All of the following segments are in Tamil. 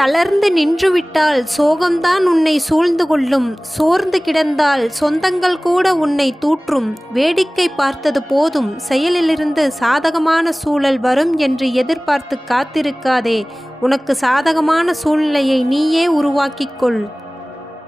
தளர்ந்து நின்றுவிட்டால் சோகம்தான் உன்னை சூழ்ந்து கொள்ளும். சோர்ந்து கிடந்தால் சொந்தங்கள் கூட உன்னை தூற்றும். வேடிக்கை பார்த்தது போதும். செயலிலிருந்து சாதகமான சூழல் வரும் என்று எதிர்பார்த்து காத்திருக்காதே. உனக்கு சாதகமான சூழ்நிலையை நீயே உருவாக்கிக்கொள்.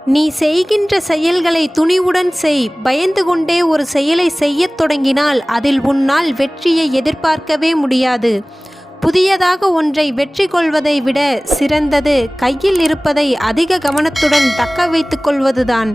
நீ செய்கின்ற செயல்களை துணிவுடன் செய். பயந்து கொண்டே ஒரு செயலை செய்யத் தொடங்கினால் அதில் உன்னால் வெற்றியை எதிர்பார்க்கவே முடியாது. புதியதாக ஒன்றை வெற்றி கொள்வதை விட சிறந்தது. கையில் இருப்பதை அதிக கவனத்துடன் தக்க வைத்துக் கொள்வதுதான்.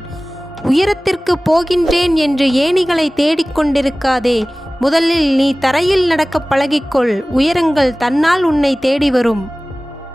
உயரத்திற்கு போகின்றேன் என்று ஏணிகளை தேடிக்கொண்டிருக்காதே முதலில் நீ தரையில் நடக்க பழகிக்கொள். உயரங்கள் தன்னால் உன்னை தேடி வரும்.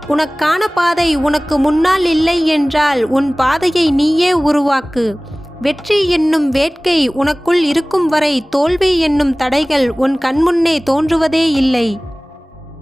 உனக்கான பாதை உனக்கு முன்னால் இல்லை என்றால் உன் பாதையை நீயே உருவாக்கு. வெற்றி என்னும் வேட்கை உனக்குள் இருக்கும் வரை தோல்வி என்னும் தடைகள் உன் கண்முன்னே தோன்றுவதே இல்லை.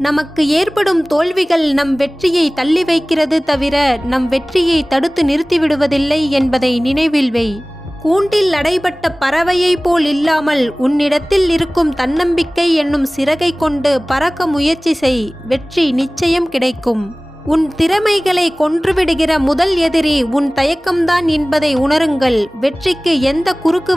நமக்கு ஏற்படும் தோல்விகள் நம் வெற்றியை தள்ளி வைக்கிறது தவிர நம் வெற்றியை தடுத்து நிறுத்திவிடுவதில்லை என்பதை நினைவில் வை. கூண்டில் அடைபட்ட பறவையைப் போல் இல்லாமல் உன்னிடத்தில் இருக்கும் தன்னம்பிக்கை என்னும் சிறகை கொண்டு பறக்க முயற்சி செய். வெற்றி நிச்சயம் கிடைக்கும். உன் திறமைகளை கொன்றுவிடுகிற முதல் எதிரி உன் தயக்கம்தான் என்பதை உணருங்கள். வெற்றிக்கு எந்த குறுக்கு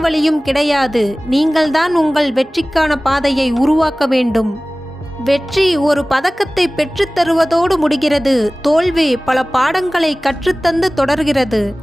வழியும் கிடையாது. நீங்கள்தான் உங்கள் வெற்றிக்கான பாதையை உருவாக்க வேண்டும். வெற்றி ஒரு பதக்கத்தை பெற்றுத் தருவதோடு முடிகிறது. தோல்வி பல பாடங்களை கற்றுத்தந்து தொடர்கிறது.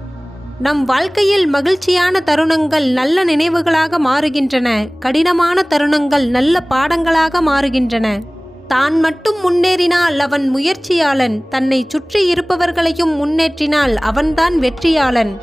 நம் வாழ்க்கையில் மகிழ்ச்சியான தருணங்கள் நல்ல நினைவுகளாக மாறுகின்றன. கடினமான தருணங்கள் நல்ல பாடங்களாக மாறுகின்றன. தான் மட்டும் முன்னேறினால் அவன் முயற்சியாளன். தன்னை சுற்றி இருப்பவர்களையும் முன்னேற்றினால் அவன்தான் வெற்றியாளன்.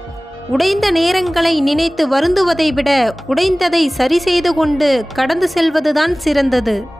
உடைந்த நேரங்களை நினைத்து வருந்துவதை விட உடைந்ததை சரி செய்து கொண்டு கடந்து செல்வதுதான் சிறந்தது.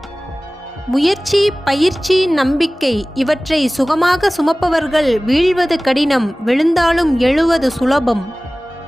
முயற்சி பயிற்சி நம்பிக்கை இவற்றை சுகமாக சுமப்பவர்கள் வீழ்வது கடினம் விழுந்தாலும் எழுவது சுலபம்.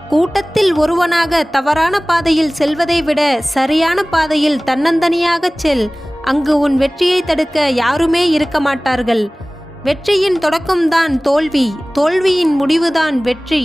கூட்டத்தில் ஒருவனாக தவறான பாதையில் செல்வதை விட சரியான பாதையில் தன்னந்தனியாகச் செல். அங்கு உன் வெற்றியை தடுக்க யாருமே இருக்க மாட்டார்கள். வெற்றியின் தொடக்கம்தான் தோல்வி தோல்வியின் முடிவுதான் வெற்றி.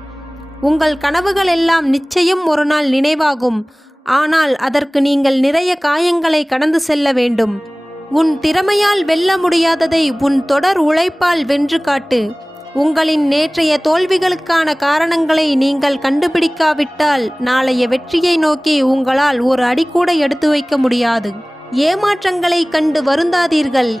உங்கள் கனவுகள் எல்லாம் நிச்சயம் ஒரு நாள் நினைவாகும். ஆனால் அதற்கு நீங்கள் நிறைய காயங்களை கடந்து செல்ல வேண்டும். உன் திறமையால் வெல்ல முடியாததை உன் தொடர் உழைப்பால் வென்று காட்டு. உங்களின் நேற்றைய தோல்விகளுக்கான காரணங்களை நீங்கள் கண்டுபிடிக்காவிட்டால் நாளைய வெற்றியை நோக்கி உங்களால் ஒரு அடி எடுத்து வைக்க முடியாது. ஏமாற்றங்களை கண்டு வருந்தாதீர்கள்.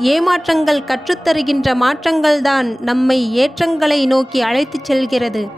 ஏமாற்றங்கள் கற்றுத்தருகின்ற மாற்றங்கள்தான் நம்மை ஏற்றங்களை நோக்கி அழைத்துச் செல்கிறது.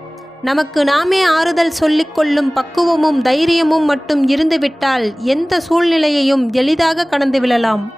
நமக்கு நாமே ஆறுதல் சொல்லிக்கொள்ளும் பக்குவமும் தைரியமும் மட்டும் இருந்துவிட்டால் எந்த சூழ்நிலையையும் எளிதாக கடந்து விழலாம்.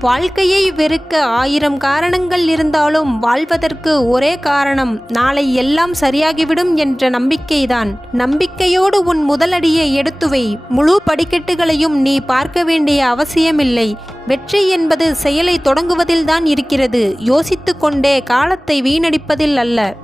வாழ்க்கையை வெறுக்க ஆயிரம் காரணங்கள் இருந்தாலும் வாழ்வதற்கு ஒரே காரணம் நாளை எல்லாம் சரியாகிவிடும் என்ற நம்பிக்கைதான். நம்பிக்கையோடு உன் முதலடியை எடுத்துவை. முழு படிக்கட்டுகளையும் நீ பார்க்க வேண்டிய அவசியமில்லை. வெற்றி என்பது செயலை தொடங்குவதில்தான் இருக்கிறது. யோசித்து கொண்டே காலத்தை வீணடிப்பதில் அல்ல.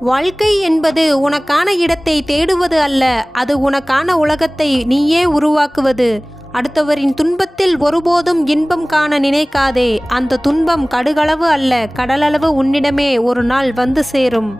வாழ்க்கை என்பது உனக்கான இடத்தை தேடுவது அல்ல. அது உனக்கான உலகத்தை நீயே உருவாக்குவது. அடுத்தவரின் துன்பத்தில் ஒருபோதும் இன்பம் காண நினைக்காதே. அந்த துன்பம் கடுகளவு அல்ல கடலளவு உன்னிடமே ஒரு நாள் வந்து சேரும்.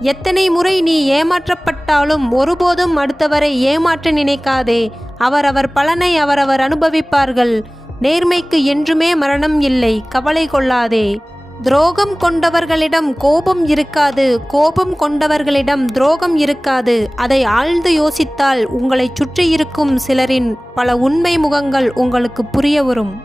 எத்தனை முறை நீ ஏமாற்றப்பட்டாலும் ஒருபோதும் அடுத்தவரை ஏமாற்ற நினைக்காதே. அவரவர் பலனை அவரவர் அனுபவிப்பார்கள். நேர்மைக்கு என்றுமே மரணம் இல்லை கவலை கொள்ளாதே. துரோகம் கொண்டவர்களிடம் கோபம் இருக்காது கோபம் கொண்டவர்களிடம் துரோகம் இருக்காது. அதை ஆழ்ந்து யோசித்தால் உங்களை சுற்றியிருக்கும் சிலரின் பல உண்மை முகங்கள் உங்களுக்கு புரிய வரும்.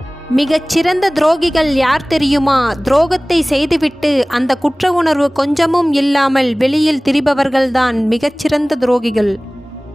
மிகச்சிறந்த துரோகிகள் யார் தெரியுமா? துரோகத்தை செய்துவிட்டு அந்த குற்ற உணர்வு கொஞ்சமும் இல்லாமல் வெளியில் திரிபவர்கள்தான் மிகச்சிறந்த துரோகிகள்.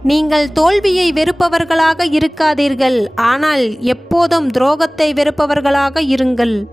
நீங்கள் தோல்வியை வெறுப்பவர்களாக இருக்காதீர்கள் ஆனால் எப்போதும் துரோகத்தை வெறுப்பவர்களாக இருங்கள்.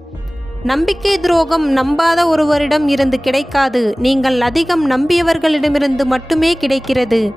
நம்பிக்கை துரோகம் நம்பாத ஒருவரிடம் இருந்து கிடைக்காது. நீங்கள் அதிகம் நம்பியவர்களிடமிருந்து மட்டுமே கிடைக்கிறது.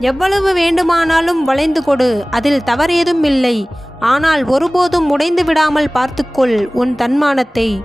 எவ்வளவு வேண்டுமானாலும் வளைந்து கொடு. அதில் தவறேதும் இல்லை. ஆனால் ஒருபோதும் உடைந்து விடாமல் பார்த்துக்கொள் உன் தன்மானத்தை.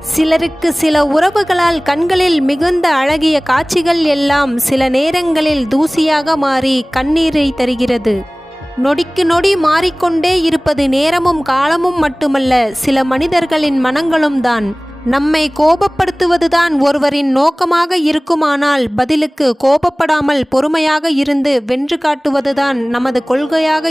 சிலருக்கு சில உறவுகளால் கண்களில் மிகுந்த அழகிய காட்சிகள் எல்லாம் சில நேரங்களில் தூசியாக மாறி கண்ணீரை தருகிறது. நொடிக்கு நொடி மாறிக்கொண்டே இருப்பது நேரமும் காலமும் மட்டுமல்ல சில மனிதர்களின் மனங்களும் தான். நம்மை கோபப்படுத்துவதுதான் ஒருவரின் நோக்கமாக இருக்குமானால் பதிலுக்கு கோபப்படாமல் பொறுமையாக இருந்து வென்று காட்டுவதுதான் நமது கொள்கையாக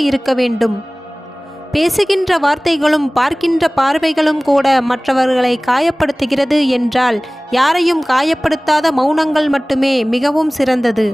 இருக்க வேண்டும். பேசுகின்ற வார்த்தைகளும் பார்க்கின்ற பார்வைகளும் கூட மற்றவர்களை காயப்படுத்துகிறது என்றால் யாரையும் காயப்படுத்தாத மௌனங்கள் மட்டுமே மிகவும் சிறந்தது.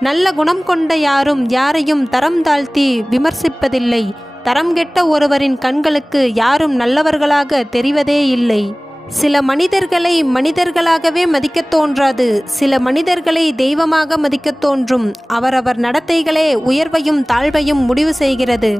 நல்ல குணம் கொண்ட யாரும் யாரையும் தரம் தாழ்த்தி விமர்சிப்பதில்லை. தரம் கெட்ட ஒருவரின் கண்களுக்கு யாரும் நல்லவர்களாக தெரிவதே இல்லை. சில மனிதர்களை மனிதர்களாகவே மதிக்கத் தோன்றாது. சில மனிதர்களை தெய்வமாக மதிக்கத் தோன்றும். அவரவர் நடத்தைகளே உயர்வையும் தாழ்வையும் முடிவு செய்கிறது.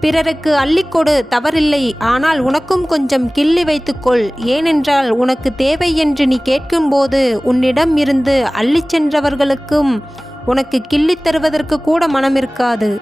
பிறருக்கு அள்ளிக்கொடு தவறில்லை. ஆனால் உனக்கும் கொஞ்சம் கிள்ளி வைத்துக்கொள். ஏனென்றால் உனக்கு தேவை என்று நீ கேட்கும்போது உன்னிடம் இருந்து அள்ளிச் சென்றவர்களுக்கும் உனக்கு கிள்ளித் தருவதற்கு கூட மனம் இருக்காது.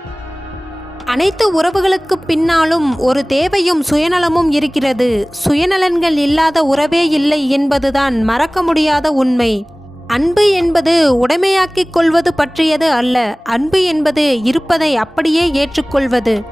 அனைத்து உறவுகளுக்கு பின்னாலும் ஒரு தேவையும் சுயநலமும் இருக்கிறது. சுயநலன்கள் இல்லாத உறவே இல்லை என்பதுதான் மறக்க முடியாத உண்மை. அன்பு என்பது உடைமையாக்கிக் கொள்வது பற்றியது அல்ல. அன்பு என்பது இருப்பதை அப்படியே ஏற்றுக்கொள்வது.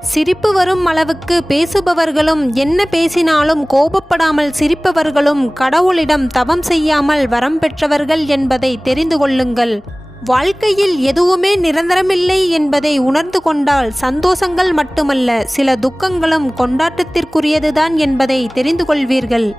சிரிப்பு வரும் அளவுக்கு பேசுபவர்களும் என்ன பேசினாலும் கோபப்படாமல் சிரிப்பவர்களும் கடவுளிடம் தவம் செய்யாமல் வரம் பெற்றவர்கள் என்பதை தெரிந்து கொள்ளுங்கள். வாழ்க்கையில் எதுவுமே நிரந்தரமில்லை என்பதை உணர்ந்து கொண்டால் சந்தோஷங்கள் மட்டுமல்ல சில துக்கங்களும் கொண்டாட்டத்திற்குரியதுதான் என்பதை தெரிந்து கொள்வீர்கள்.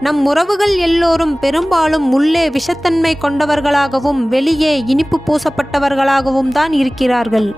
நம் உறவுகள் எல்லோரும் பெரும்பாலும் உள்ளே விஷத்தன்மை கொண்டவர்களாகவும் வெளியே இனிப்பு பூசப்பட்டவர்களாகவும் தான் இருக்கிறார்கள்.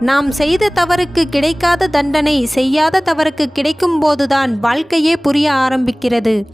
நாம் செய்த தவறுக்கு கிடைக்காத தண்டனை செய்யாத தவறுக்கு கிடைக்கும்போதுதான் வாழ்க்கையே புரிய ஆரம்பிக்கிறது.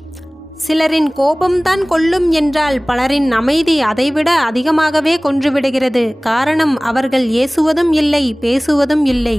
சிலரின் கோபம்தான் கொல்லும் என்றால் பலரின் அமைதி அதைவிட அதிகமாகவே கொன்றுவிடுகிறது. காரணம் அவர்கள் ஏசுவதும் இல்லை பேசுவதும் இல்லை.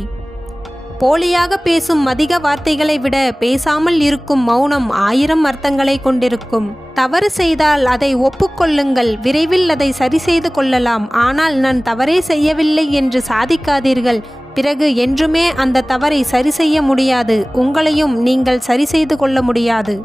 போலியாக பேசும் அதிக வார்த்தைகளை விட பேசாமல் இருக்கும் மௌனம் ஆயிரம் அர்த்தங்களை கொண்டிருக்கும். தவறு செய்தால் அதை ஒப்புக்கொள்ளுங்கள் விரைவில் அதை சரி செய்து கொள்ளலாம். ஆனால் நான் தவறே செய்யவில்லை என்று சாதிக்காதீர்கள். பிறகு என்றுமே அந்த தவறை சரி செய்ய முடியாது. உங்களையும் நீங்கள் சரி செய்து கொள்ள முடியாது.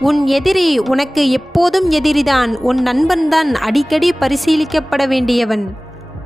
உன் எதிரி உனக்கு எப்போதும் எதிரிதான். உன் நண்பன்தான் அடிக்கடி பரிசீலிக்கப்பட வேண்டியவன்.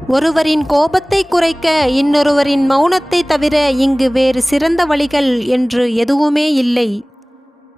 ஒருவரின் கோபத்தை குறைக்க இன்னொருவரின் மௌனத்தை தவிர இங்கு வேறு சிறந்த வழிகள் என்று எதுவுமே இல்லை.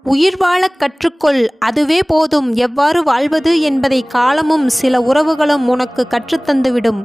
உயிர் வாழக் கற்றுக்கொள். அதுவே போதும். எவ்வாறு வாழ்வது என்பதை காலமும் சில உறவுகளும் உனக்கு கற்றுத்தந்துவிடும்.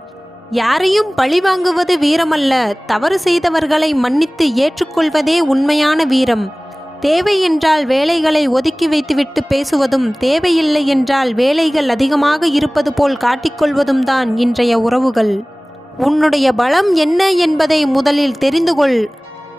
யாரையும் பழிவாங்குவது வீரமல்ல. தவறு செய்தவர்களை மன்னித்து ஏற்றுக்கொள்வதே உண்மையான வீரம். தேவை என்றால் வேலைகளை ஒதுக்கி வைத்துவிட்டு பேசுவதும் தேவையில்லை என்றால் வேலைகள் அதிகமாக இருப்பது போல் காட்டிக்கொள்வதும் தான் இன்றைய உறவுகள். உன்னுடைய பலம் என்ன என்பதை முதலில் தெரிந்து கொள்.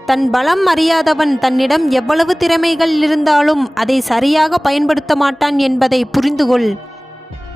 தன் பலம் அறியாதவன் தன்னிடம் எவ்வளவு திறமைகள் இருந்தாலும் அதை சரியாக பயன்படுத்த மாட்டான் என்பதை புரிந்துகொள்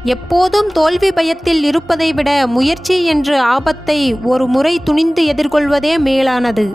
எப்போதும் தோல்வி பயத்தில் இருப்பதை விட முயற்சி என்ற ஆபத்தை ஒரு முறை துணிந்து எதிர்கொள்வதே மேலானது.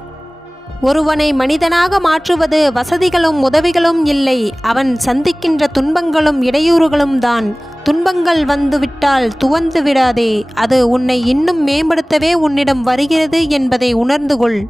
ஒருவனை மனிதனாக மாற்றுவது வசதிகளும் உதவிகளும் இல்லை. அவன் சந்திக்கின்ற துன்பங்களும் இடையூறுகளும் தான். துன்பங்கள் வந்துவிட்டால் துவந்து விடாதே. அது உன்னை இன்னும் மேம்படுத்தவே உன்னிடம் வருகிறது என்பதை உணர்ந்து கொள்.